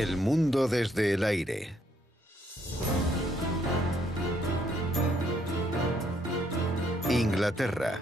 El mundo desde el aire. Inglaterra.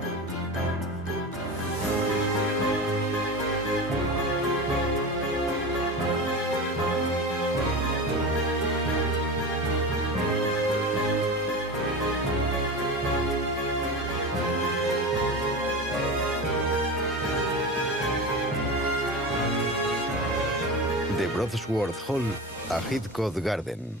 Broadsworth Hall a Heathcote Garden.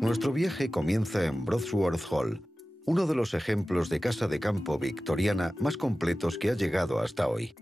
Nuestro viaje comienza en Broadsworth Hall, uno de los ejemplos de casa de campo victoriana más completos que ha llegado hasta hoy.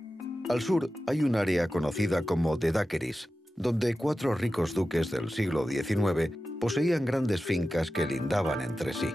Al sur hay un área conocida como The Daiqueris, donde cuatro ricos duques del siglo XIX poseían grandes fincas que lindaban entre sí.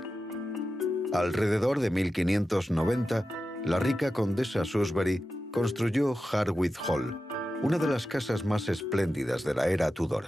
Alrededor de 1590, la rica condesa Shrewsbury construyó Harwich Hall, una de las casas más espléndidas de la era Tudor.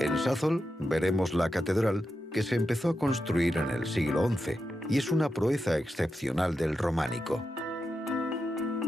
En Southall veremos la catedral que se empezó a construir en el siglo XI y es una proeza excepcional del románico.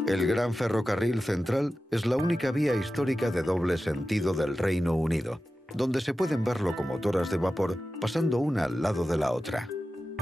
El Gran Ferrocarril Central es la única vía histórica de doble sentido del Reino Unido, donde se pueden ver locomotoras de vapor pasando una al lado de la otra.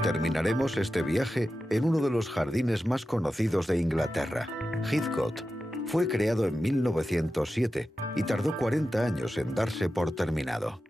Terminaremos este viaje en uno de los jardines más conocidos de Inglaterra, Heathcote, fue creado en 1907 y tardó 40 años en darse por terminado.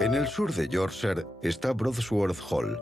En el sur de Yorkshire está Broadsworth Hall,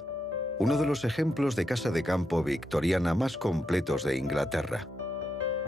uno de los ejemplos de casa de campo victoriana más completos de Inglaterra.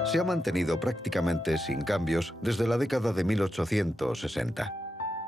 Se ha mantenido prácticamente sin cambios desde la década de 1860.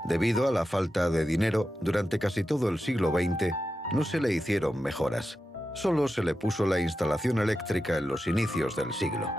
Debido a la falta de dinero, durante casi todo el siglo XX no se le hicieron mejoras solo se le puso la instalación eléctrica en los inicios del siglo.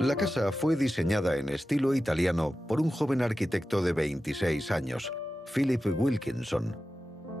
La casa fue diseñada en estilo italiano por un joven arquitecto de 26 años, Philip Wilkinson.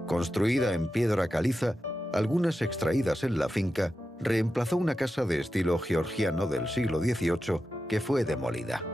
Construida en piedra caliza, algunas extraídas en la finca, reemplazó una casa de estilo georgiano del siglo XVIII que fue demolida.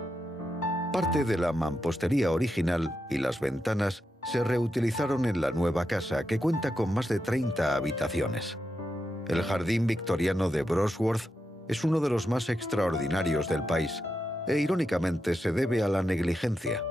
Parte de la mampostería original y las ventanas se reutilizaron en la nueva casa, que cuenta con más de 30 habitaciones. El jardín victoriano de Brosworth es uno de los más extraordinarios del país, e irónicamente se debe a la negligencia.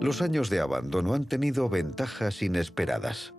Los años de abandono han tenido ventajas inesperadas.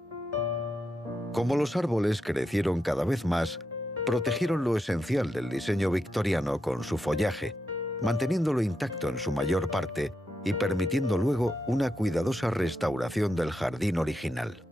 Como los árboles crecieron cada vez más, protegieron lo esencial del diseño victoriano con su follaje, manteniéndolo intacto en su mayor parte y permitiendo luego una cuidadosa restauración del jardín original.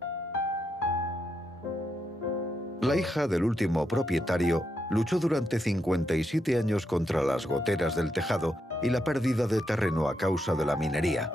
La hija del último propietario luchó durante 57 años contra las goteras del tejado y la pérdida de terreno a causa de la minería.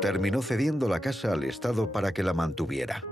Terminó cediendo la casa al Estado para que la mantuviera.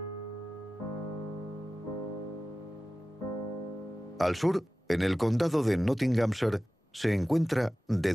Al sur, en el condado de Nottinghamshire, se encuentra The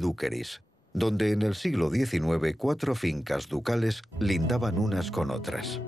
donde en el siglo XIX cuatro fincas ducales lindaban unas con otras.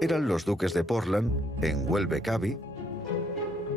Eran los duques de Portland, en Welbeck Abbey,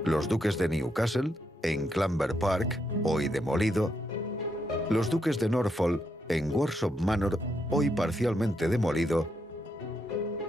los duques de Newcastle, en Clamber Park, hoy demolido, los duques de Norfolk, en Worshop Manor, hoy parcialmente demolido,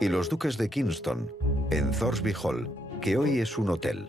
y los duques de Kingston, en Thorsby Hall, que hoy es un hotel.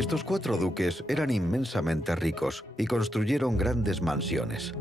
Estos cuatro duques eran inmensamente ricos y construyeron grandes mansiones.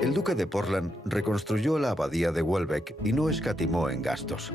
El duque de Portland reconstruyó la abadía de Welbeck y no escatimó en gastos.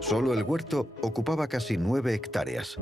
Solo el huerto ocupaba casi nueve hectáreas.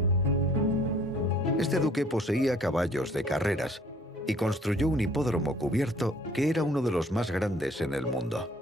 Este duque poseía caballos de carreras y construyó un hipódromo cubierto que era uno de los más grandes en el mundo.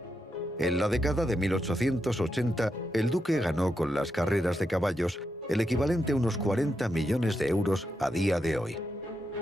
En la década de 1880, el duque ganó con las carreras de caballos el equivalente a unos 40 millones de euros a día de hoy.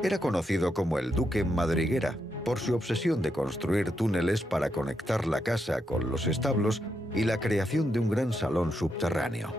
Era conocido como el duque madriguera por su obsesión de construir túneles para conectar la casa con los establos y la creación de un gran salón subterráneo.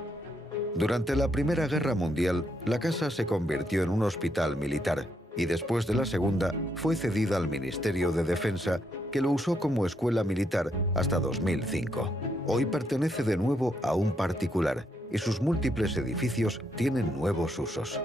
Durante la Primera Guerra Mundial, la casa se convirtió en un hospital militar y después de la Segunda fue cedida al Ministerio de Defensa que lo usó como escuela militar hasta 2005. Hoy pertenece de nuevo a un particular y sus múltiples edificios tienen nuevos usos.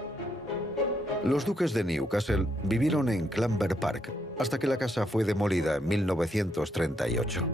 Los duques de Newcastle vivieron en Clamber Park hasta que la casa fue demolida en 1938.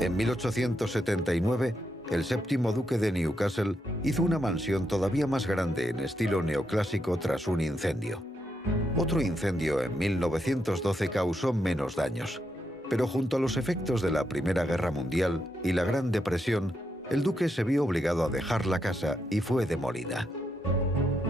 En 1879, el séptimo duque de Newcastle hizo una mansión todavía más grande en estilo neoclásico tras un incendio. Otro incendio en 1912 causó menos daños, pero junto a los efectos de la Primera Guerra Mundial y la Gran Depresión, el duque se vio obligado a dejar la casa y fue demolida.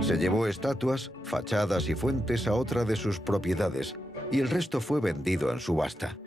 Se llevó estatuas, fachadas y fuentes a otra de sus propiedades y el resto fue vendido en subasta.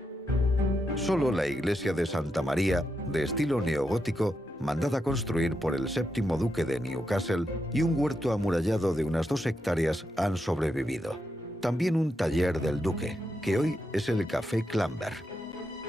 Solo la iglesia de Santa María, de estilo neogótico, mandada construir por el séptimo duque de Newcastle, y un huerto amurallado de unas dos hectáreas han sobrevivido. También un taller del duque, que hoy es el Café Clamber.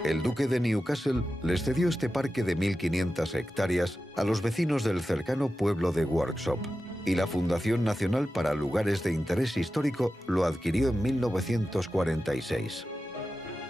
El duque de Newcastle les cedió este parque de 1.500 hectáreas a los vecinos del cercano pueblo de Workshop, y la Fundación Nacional para Lugares de Interés Histórico lo adquirió en 1946.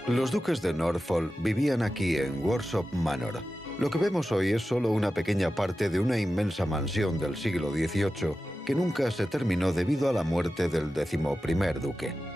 Los duques de Norfolk vivían aquí en Workshop Manor. Lo que vemos hoy es solo una pequeña parte de una inmensa mansión del siglo XVIII que nunca se terminó debido a la muerte del decimoprimer duque.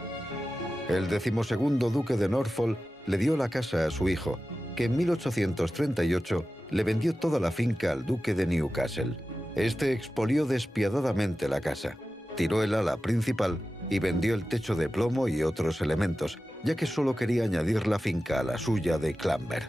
El decimosegundo duque de Norfolk le dio la casa a su hijo, que en 1838 le vendió toda la finca al duque de Newcastle. Este expolió despiadadamente la casa, tiró el ala principal y vendió el techo de plomo y otros elementos, ya que solo quería añadir la finca a la suya de Clamber.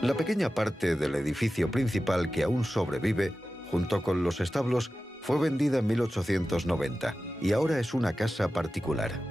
La pequeña parte del edificio principal que aún sobrevive, junto con los establos, fue vendida en 1890 y ahora es una casa particular.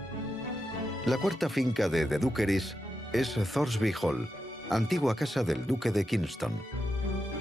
La cuarta finca de The Dukeries es Thorsby Hall, antigua casa del duque de Kingston.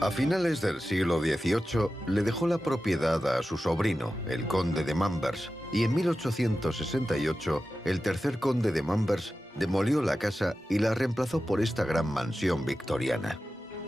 A finales del siglo XVIII le dejó la propiedad a su sobrino, el conde de Mambers, y en 1868 el tercer conde de Mambers demolió la casa y la reemplazó por esta gran mansión victoriana.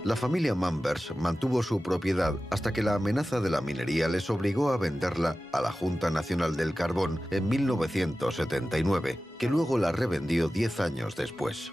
La familia Mambers mantuvo su propiedad hasta que la amenaza de la minería les obligó a venderla a la Junta Nacional del Carbón en 1979, que luego la revendió 10 años después.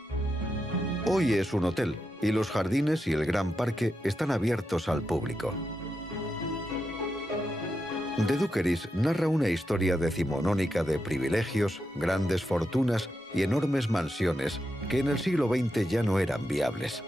Hoy es un hotel y los jardines y el gran parque están abiertos al público. De Duqueris narra una historia decimonónica de privilegios, grandes fortunas y enormes mansiones que en el siglo XX ya no eran viables.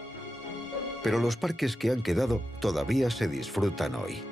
Pero los parques que han quedado todavía se disfrutan hoy.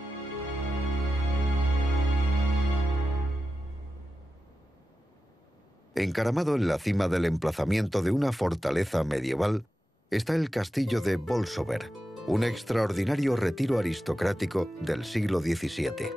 Encaramado en la cima del emplazamiento de una fortaleza medieval, está el castillo de Bolsover, un extraordinario retiro aristocrático del siglo XVII.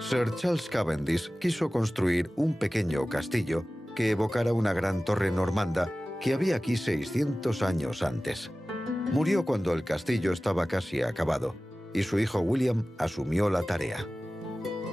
Sir Charles Cavendish quiso construir un pequeño castillo que evocara una gran torre normanda que había aquí 600 años antes. Murió cuando el castillo estaba casi acabado y su hijo William asumió la tarea.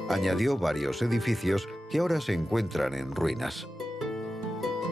Añadió varios edificios que ahora se encuentran en ruinas.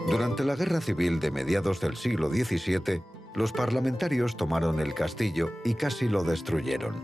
Durante la Guerra Civil de mediados del siglo XVII, los parlamentarios tomaron el castillo y casi lo destruyeron.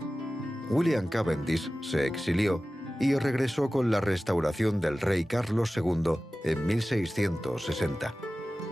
William Cavendish se exilió y regresó con la restauración del rey Carlos II en 1660.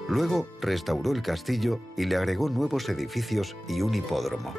Luego restauró el castillo y le agregó nuevos edificios y un hipódromo.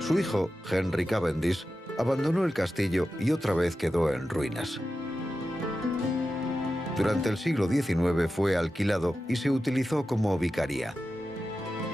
Su hijo, Henry Cavendish, abandonó el castillo y otra vez quedó en ruinas. Durante el siglo XIX fue alquilado y se utilizó como vicaría.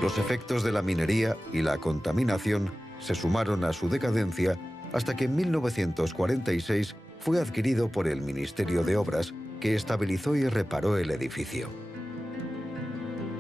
Los efectos de la minería y la contaminación se sumaron a su decadencia hasta que en 1946 fue adquirido por el Ministerio de Obras, que estabilizó y reparó el edificio.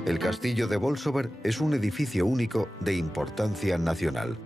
El castillo de Bolsover es un edificio único de importancia nacional,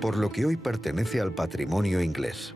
por lo que hoy pertenece al patrimonio inglés.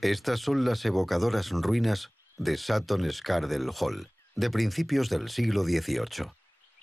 Estas son las evocadoras ruinas de Sutton Scardell Hall, de principios del siglo XVIII.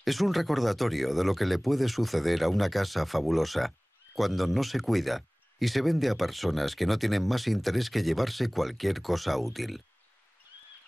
Es un recordatorio de lo que le puede suceder a una casa fabulosa cuando no se cuida y se vende a personas que no tienen más interés que llevarse cualquier cosa útil.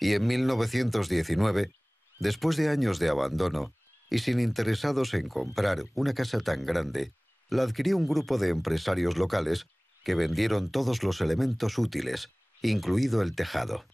Y en 1919, después de años de abandono y sin interesados en comprar una casa tan grande, la adquirió un grupo de empresarios locales que vendieron todos los elementos útiles, incluido el tejado.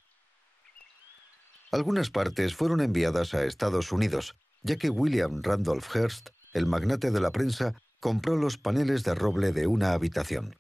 Algunas partes fueron enviadas a Estados Unidos, ya que William Randolph Hearst, el magnate de la prensa, compró los paneles de roble de una habitación.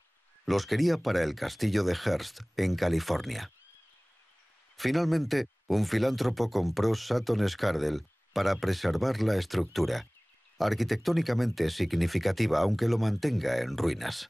Los quería para el castillo de Hearst, en California. Finalmente, un filántropo compró Sutton Scardell para preservar la estructura, arquitectónicamente significativa aunque lo mantenga en ruinas.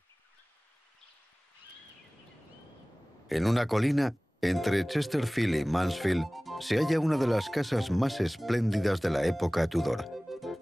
En una colina, entre Chesterfield y Mansfield, se halla una de las casas más espléndidas de la época Tudor,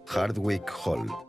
Hardwick Hall.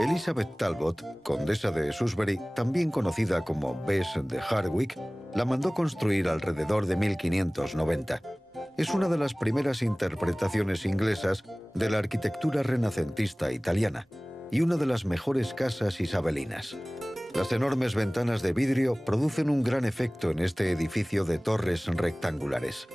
Elizabeth Talbot, condesa de Susbury, también conocida como Bess de Hardwick, la mandó construir alrededor de 1590. Es una de las primeras interpretaciones inglesas de la arquitectura renacentista italiana y una de las mejores casas isabelinas. Las enormes ventanas de vidrio producen un gran efecto en este edificio de torres rectangulares.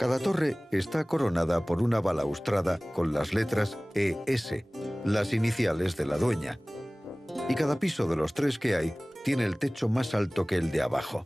Cada torre está coronada por una balaustrada con las letras ES, las iniciales de la dueña. Y cada piso de los tres que hay tiene el techo más alto que el de abajo.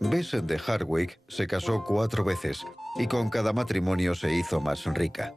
Bess de Hardwick se casó cuatro veces y con cada matrimonio se hizo más rica.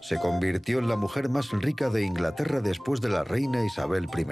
Se convirtió en la mujer más rica de Inglaterra después de la reina Isabel I.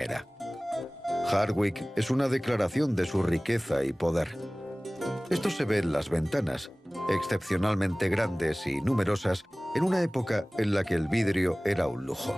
Hardwick es una declaración de su riqueza y poder. Esto se ve en las ventanas, excepcionalmente grandes y numerosas, en una época en la que el vidrio era un lujo.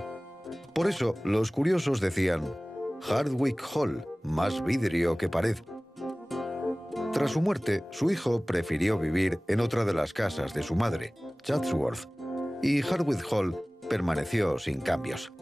Por eso, los curiosos decían, Hardwick Hall, más vidrio que pared. Tras su muerte, su hijo prefirió vivir en otra de las casas de su madre, Chatsworth, y Hardwick Hall permaneció sin cambios.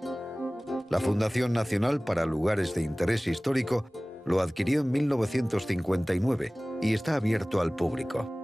La Fundación Nacional para Lugares de Interés Histórico lo adquirió en 1959 y está abierto al público.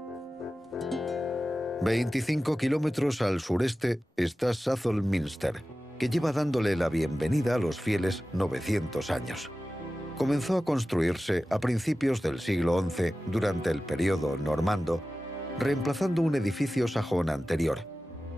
25 kilómetros al sureste está Sathol Minster, que lleva dándole la bienvenida a los fieles 900 años. Comenzó a construirse a principios del siglo XI durante el periodo normando, reemplazando un edificio sajón anterior.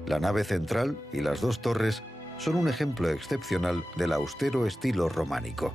La nave central y las dos torres son un ejemplo excepcional del austero estilo románico.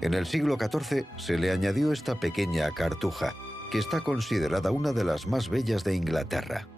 En el siglo XIV se le añadió esta pequeña cartuja, que está considerada una de las más bellas de Inglaterra.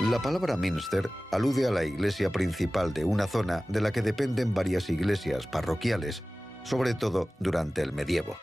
La palabra Minster alude a la iglesia principal de una zona de la que dependen varias iglesias parroquiales, sobre todo durante el medievo.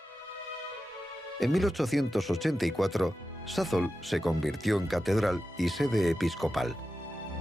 En 1884, Sathol se convirtió en catedral y sede episcopal.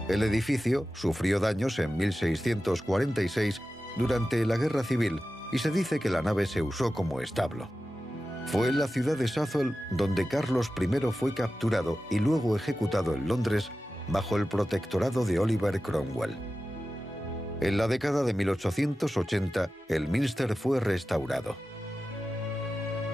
El edificio sufrió daños en 1646 durante la Guerra Civil y se dice que la nave se usó como establo. Fue en la ciudad de Sathol donde Carlos I fue capturado y luego ejecutado en Londres bajo el protectorado de Oliver Cromwell. En la década de 1880, el Minster fue restaurado.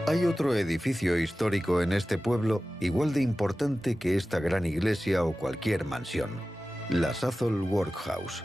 Hay otro edificio histórico en este pueblo igual de importante que esta gran iglesia o cualquier mansión, la Sathol Workhouse.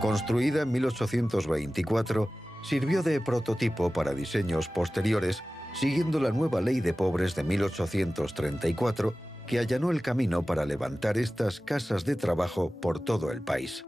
Construida en 1824, sirvió de prototipo para diseños posteriores, siguiendo la nueva ley de pobres de 1834, que allanó el camino para levantar estas casas de trabajo por todo el país.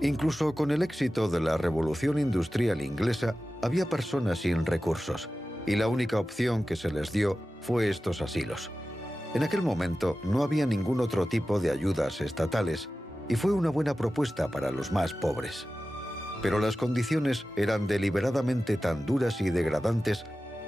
Incluso con el éxito de la revolución industrial inglesa, había personas sin recursos, y la única opción que se les dio fue estos asilos. En aquel momento no había ningún otro tipo de ayudas estatales, y fue una buena propuesta para los más pobres. Pero las condiciones eran deliberadamente tan duras y degradantes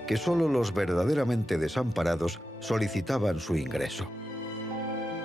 que solo los verdaderamente desamparados solicitaban su ingreso.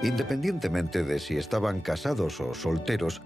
Independientemente de si estaban casados o solteros,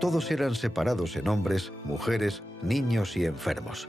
todos eran separados en hombres, mujeres, niños y enfermos.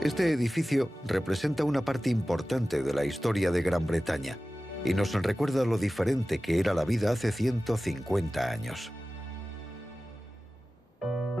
Este edificio representa una parte importante de la historia de Gran Bretaña y nos recuerda lo diferente que era la vida hace 150 años.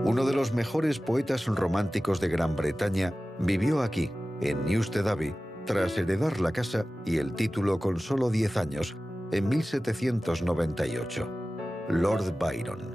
Uno de los mejores poetas románticos de Gran Bretaña vivió aquí, en Newstead Abbey, tras heredar la casa y el título con solo 10 años, en 1798. Lord Byron.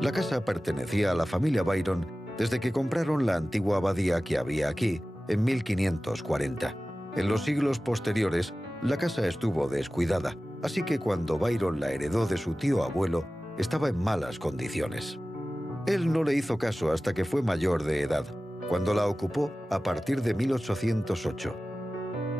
La casa pertenecía a la familia Byron desde que compraron la antigua abadía que había aquí, en 1540. En los siglos posteriores, la casa estuvo descuidada, así que cuando Byron la heredó de su tío abuelo, estaba en malas condiciones. Él no le hizo caso hasta que fue mayor de edad, cuando la ocupó a partir de 1808.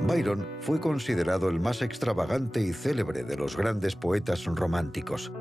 Byron fue considerado el más extravagante y célebre de los grandes poetas románticos.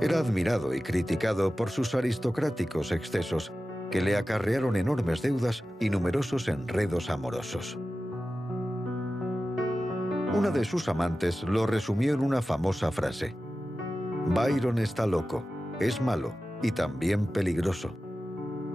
Era admirado y criticado por sus aristocráticos excesos, que le acarrearon enormes deudas y numerosos enredos amorosos. Una de sus amantes lo resumió en una famosa frase. Byron está loco, es malo y también peligroso.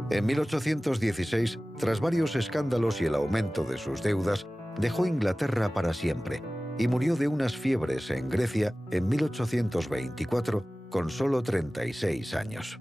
En 1816, tras varios escándalos y el aumento de sus deudas, dejó Inglaterra para siempre y murió de unas fiebres en Grecia en 1824 con solo 36 años.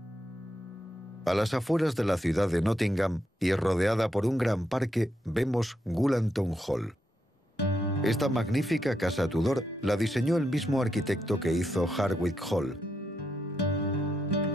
A las afueras de la ciudad de Nottingham y rodeada por un gran parque vemos Gulanton Hall. Esta magnífica casa Tudor la diseñó el mismo arquitecto que hizo Hardwick Hall.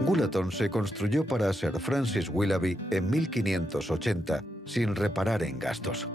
Gulaton se construyó para Sir Francis Willoughby en 1580 sin reparar en gastos.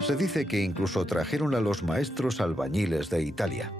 Se dice que incluso trajeron a los maestros albañiles de Italia.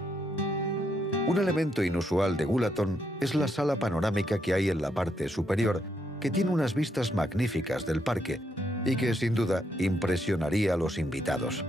Un elemento inusual de Gulaton es la sala panorámica que hay en la parte superior, que tiene unas vistas magníficas del parque y que sin duda impresionaría a los invitados.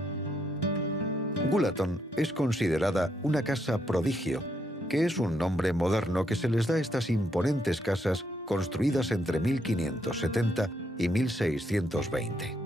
Gulaton es considerada una casa prodigio, que es un nombre moderno que se les da a estas imponentes casas construidas entre 1570 y 1620.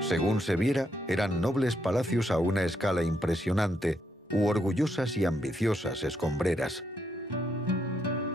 Según se viera, eran nobles palacios a una escala impresionante, u orgullosas y ambiciosas escombreras.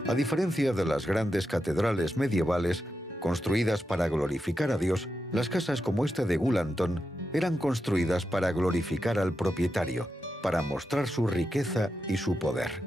A diferencia de las grandes catedrales medievales, construidas para glorificar a Dios, las casas como esta de Gulanton eran construidas para glorificar al propietario, para mostrar su riqueza y su poder.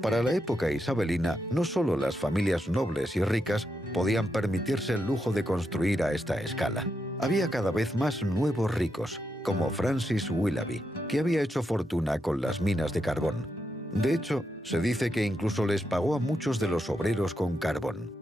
Para la época isabelina, no solo las familias nobles y ricas podían permitirse el lujo de construir a esta escala. Había cada vez más nuevos ricos, como Francis Willoughby, que había hecho fortuna con las minas de carbón. De hecho, se dice que incluso les pagó a muchos de los obreros con carbón.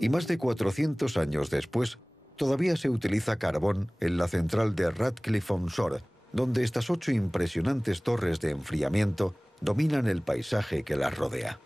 Y más de 400 años después, todavía se utiliza carbón en la central de Radcliffe on Shore, donde estas ocho impresionantes torres de enfriamiento dominan el paisaje que las rodea.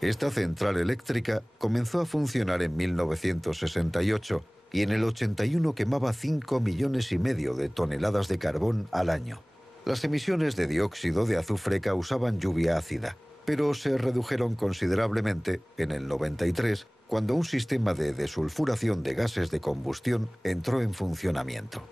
Esta central eléctrica comenzó a funcionar en 1968 y en el 81 quemaba 5 millones y medio de toneladas de carbón al año. Las emisiones de dióxido de azufre causaban lluvia ácida, pero se redujeron considerablemente en el 93 cuando un sistema de desulfuración de gases de combustión entró en funcionamiento.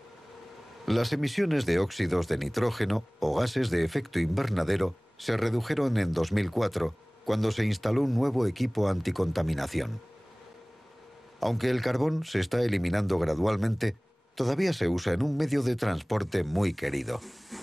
Las emisiones de óxidos de nitrógeno o gases de efecto invernadero se redujeron en 2004 cuando se instaló un nuevo equipo anticontaminación. Aunque el carbón se está eliminando gradualmente, todavía se usa en un medio de transporte muy querido,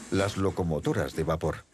las locomotoras de vapor.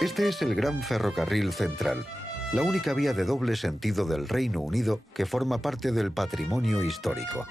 Este es el Gran Ferrocarril Central, la única vía de doble sentido del Reino Unido que forma parte del patrimonio histórico.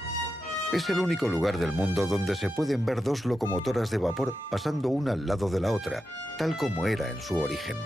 Es el único lugar del mundo donde se pueden ver dos locomotoras de vapor pasando una al lado de la otra, tal como era en su origen.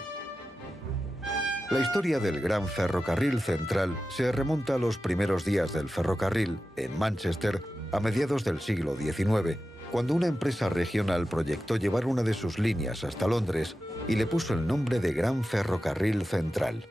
La historia del Gran Ferrocarril Central se remonta a los primeros días del ferrocarril en Manchester a mediados del siglo XIX, cuando una empresa regional proyectó llevar una de sus líneas hasta Londres y le puso el nombre de Gran Ferrocarril Central.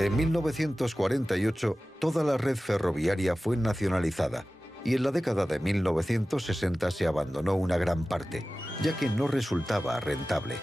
En 1948, toda la red ferroviaria fue nacionalizada y en la década de 1960 se abandonó una gran parte, ya que no resultaba rentable.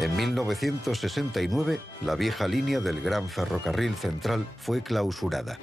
En 1969, la vieja línea del Gran Ferrocarril Central fue clausurada.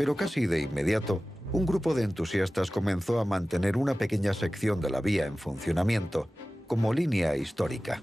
Pero casi de inmediato, un grupo de entusiastas comenzó a mantener una pequeña sección de la vía en funcionamiento, como línea histórica.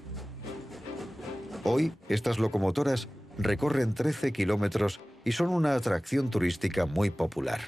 Hoy, estas locomotoras recorren 13 kilómetros y son una atracción turística muy popular.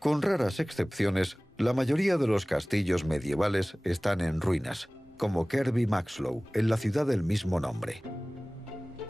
Con raras excepciones, la mayoría de los castillos medievales están en ruinas, como Kirby Maxlow, en la ciudad del mismo nombre.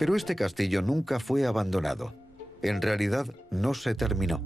Pero este castillo nunca fue abandonado. En realidad, no se terminó.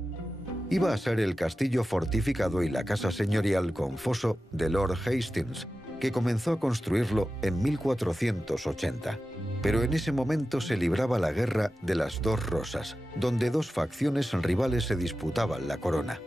Iba a ser el castillo fortificado y la casa señorial con foso de Lord Hastings, que comenzó a construirlo en 1480. Pero en ese momento se libraba la guerra de las dos rosas, donde dos facciones rivales se disputaban la corona.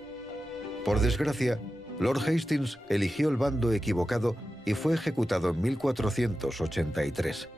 Por desgracia, Lord Hastings eligió el bando equivocado y fue ejecutado en 1483.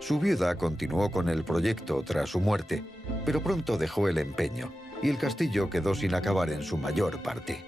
Su viuda continuó con el proyecto tras su muerte, pero pronto dejó el empeño y el castillo quedó sin acabar en su mayor parte.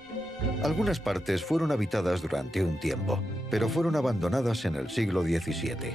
Algunas partes fueron habitadas durante un tiempo, pero fueron abandonadas en el siglo XVII.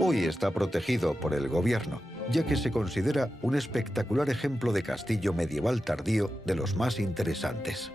Hoy está protegido por el gobierno, ya que se considera un espectacular ejemplo de castillo medieval tardío de los más interesantes.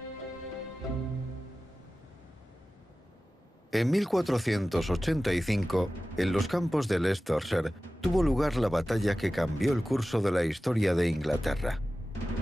En 1485, en los campos de Leicestershire, tuvo lugar la batalla que cambió el curso de la historia de Inglaterra.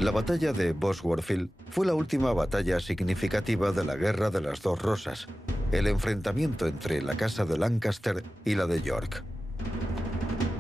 La batalla de Bosworth fue la última batalla significativa de la Guerra de las Dos Rosas, el enfrentamiento entre la Casa de Lancaster y la de York.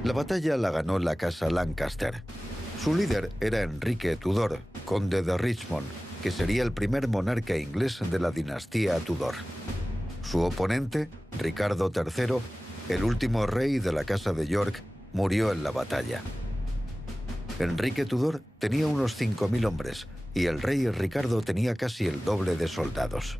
La batalla la ganó la Casa Lancaster. Su líder era Enrique Tudor, conde de Richmond, que sería el primer monarca inglés de la dinastía Tudor. Su oponente, Ricardo III, el último rey de la Casa de York, murió en la batalla. Enrique Tudor tenía unos 5.000 hombres y el rey Ricardo tenía casi el doble de soldados.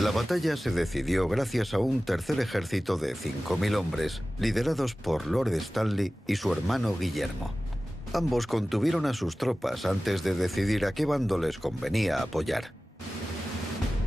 La batalla se decidió gracias a un tercer ejército de 5.000 hombres, liderados por Lord Stanley y su hermano Guillermo. Ambos contuvieron a sus tropas antes de decidir a qué bando les convenía apoyar.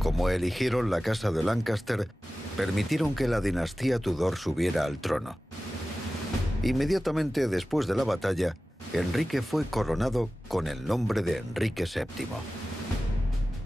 Como eligieron la casa de Lancaster, permitieron que la dinastía Tudor subiera al trono. Inmediatamente después de la batalla, Enrique fue coronado con el nombre de Enrique VII.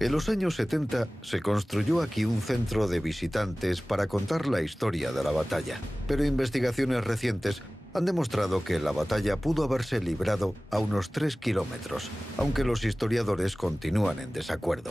En los años 70 se construyó aquí un centro de visitantes para contar la historia de la batalla, pero investigaciones recientes han demostrado que la batalla pudo haberse librado a unos 3 kilómetros, aunque los historiadores continúan en desacuerdo.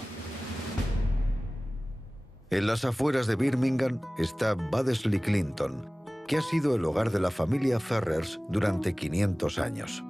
En las afueras de Birmingham está Baddesley Clinton, que ha sido el hogar de la familia Ferrers durante 500 años.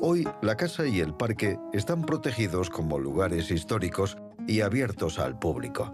Hoy la casa y el parque están protegidos como lugares históricos y abiertos al público.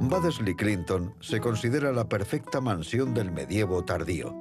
Baddesley Clinton se considera la perfecta mansión del medievo tardío.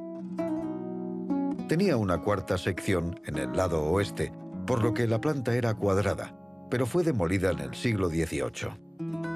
Tenía una cuarta sección en el lado oeste, por lo que la planta era cuadrada, pero fue demolida en el siglo XVIII.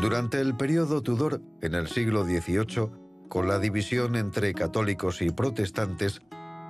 Durante el periodo Tudor, en el siglo XVIII, con la división entre católicos y protestantes,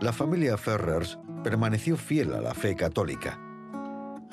la familia Ferrers permaneció fiel a la fe católica.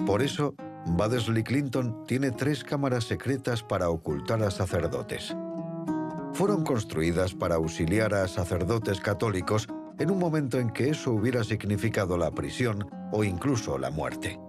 Por eso, Baddesley Clinton tiene tres cámaras secretas para ocultar a sacerdotes. Fueron construidas para auxiliar a sacerdotes católicos en un momento en que eso hubiera significado la prisión o incluso la muerte.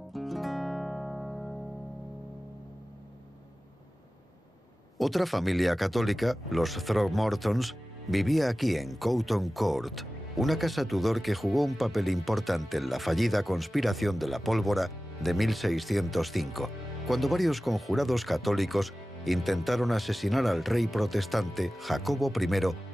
Otra familia católica, los Throckmortons, vivía aquí en Coughton Court, una casa Tudor que jugó un papel importante en la fallida conspiración de la pólvora de 1605, cuando varios conjurados católicos intentaron asesinar al rey protestante Jacobo I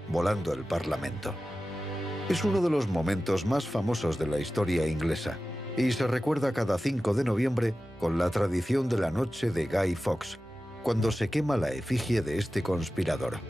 volando el Parlamento. Es uno de los momentos más famosos de la historia inglesa y se recuerda cada 5 de noviembre con la tradición de la noche de Guy Fawkes, cuando se quema la efigie de este conspirador.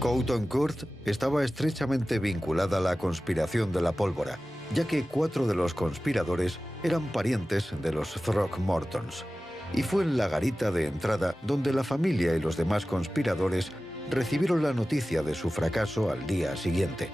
Coughton Court estaba estrechamente vinculada a la conspiración de la pólvora, ya que cuatro de los conspiradores eran parientes de los Throckmortons, y fue en la garita de entrada donde la familia y los demás conspiradores recibieron la noticia de su fracaso al día siguiente.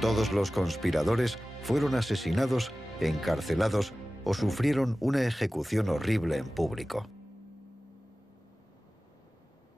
Todos los conspiradores fueron asesinados, encarcelados o sufrieron una ejecución horrible en público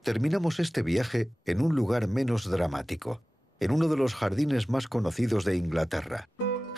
terminamos este viaje en un lugar menos dramático, en uno de los jardines más conocidos de Inglaterra,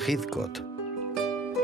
Heathcote.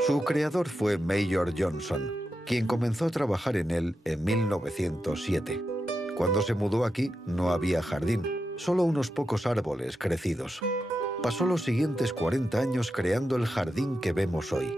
Su creador fue Mayor Johnson, quien comenzó a trabajar en él en 1907. Cuando se mudó aquí no había jardín, solo unos pocos árboles crecidos. Pasó los siguientes 40 años creando el jardín que vemos hoy.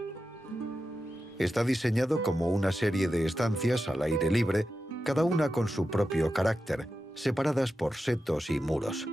Está diseñado como una serie de estancias al aire libre cada una con su propio carácter, separadas por setos y muros.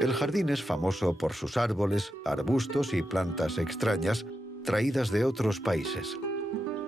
El jardín es famoso por sus árboles, arbustos y plantas extrañas traídas de otros países.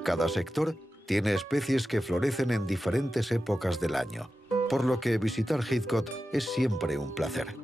Cada sector tiene especies que florecen en diferentes épocas del año, por lo que visitar Heathcote es siempre un placer.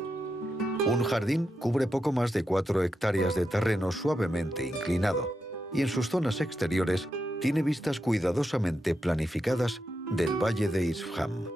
Un jardín cubre poco más de 4 hectáreas de terreno suavemente inclinado y en sus zonas exteriores tiene vistas cuidadosamente planificadas del Valle de Isham.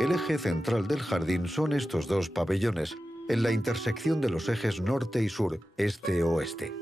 El eje central del jardín son estos dos pabellones, en la intersección de los ejes norte y sur, este-oeste.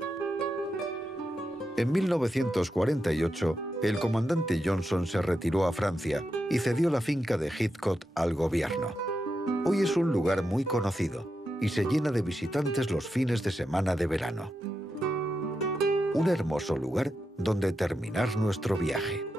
En 1948, el comandante Johnson se retiró a Francia y cedió la finca de Heathcote al gobierno. Hoy es un lugar muy conocido y se llena de visitantes los fines de semana de verano. Un hermoso lugar donde terminar nuestro viaje.